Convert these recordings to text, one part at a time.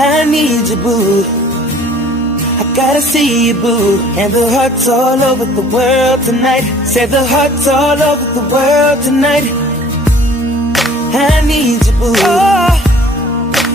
I need you, boo. I gotta see you, boo. And the hearts all over the world tonight. Say the hearts all over the world tonight. I need you, boo. Oh.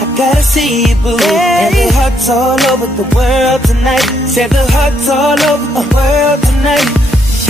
I gotta see you, boo. Hey. And the hearts all over the world tonight. Say the hearts all over the world tonight.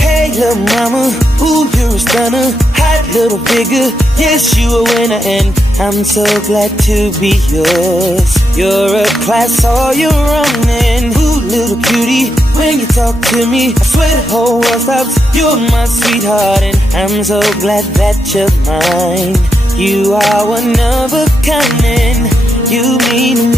Hey, little mama, ooh, you're a stunner. Hot little figure, yes, you a winner, and I'm so glad to be yours. You're a class all your own, and ooh, little cutie, when you talk to me, I swear the whole world stops. You're my sweetheart, and I'm so glad that you're mine. You are one of a kind, and you mean to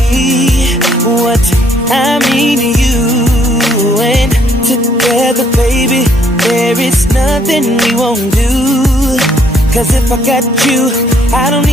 me what I mean to you. And together, baby, there is nothing we won't do. Cause if I got you, I don't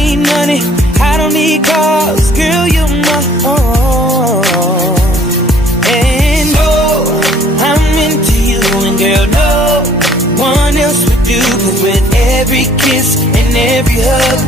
one else would do. Cause with every kiss and every hug,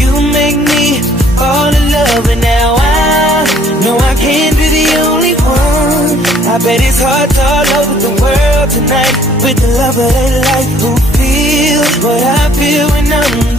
you make me fall in love. And now I know I can't be the only one. I bet it's hard all over the world tonight with the lover they like who feels what I feel when I'm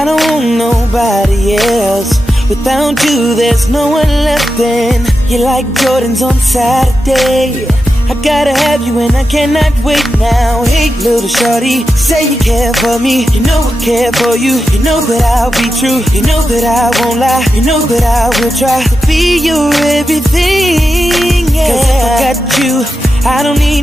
I don't want nobody else. Without you, there's no one left. And you're like Jordans on Saturday. I gotta have you and I cannot wait now. Hey, little shorty, say you care for me. You know I care for you. You know that I'll be true. You know that I won't lie. You know that I will try to be your everything. Yeah. Cause if I got you, I don't need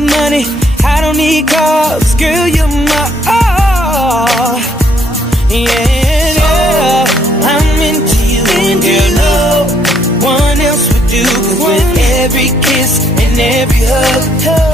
money. I don't need cars. Girl, you're my all. Yeah. Every kiss and every hug,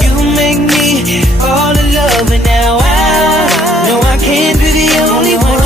you make me fall in love. And now I know I can't be the only one.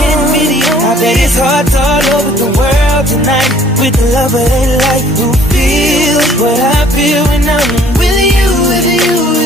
I bet it's hearts all over the world tonight with the lover they like who feels what I feel when I'm with you, with you,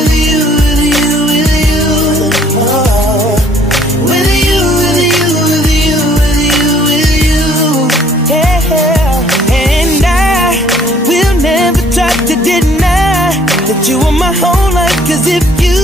my whole life. Cause if you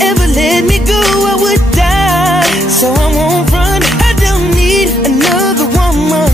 ever let me go, I would die. So I won't run. I don't need another woman.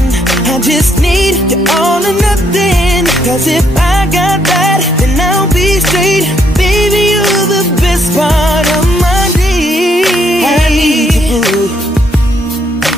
I just need you all or nothing. Cause if I got that, then I'll be straight. Baby, you're the best part of my day. I need you, boo.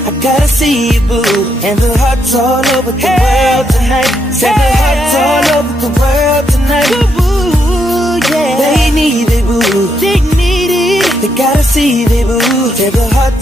I gotta see you, boo. And the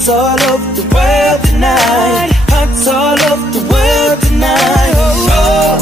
hearts all over the world tonight. Hearts all over the world tonight. Oh,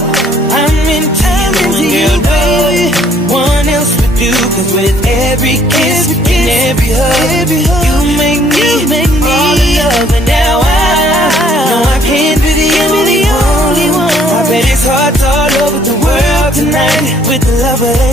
I'm into you, and girl, no one else would do. Cause with every kiss and every hug, you make me fall in love. And now I know I can't be the only one. I bet it's hard all over the world tonight with the lover they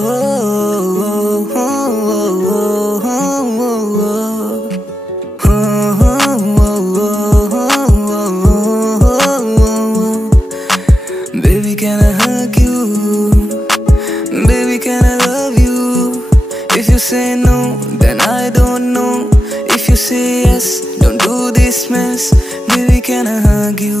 say no, then I don't know. If you say yes, don't do this mess. Baby, can I hug you?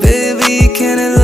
Baby, can I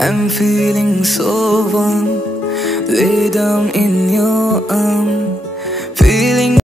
I'm feeling so warm, lay down in your arms.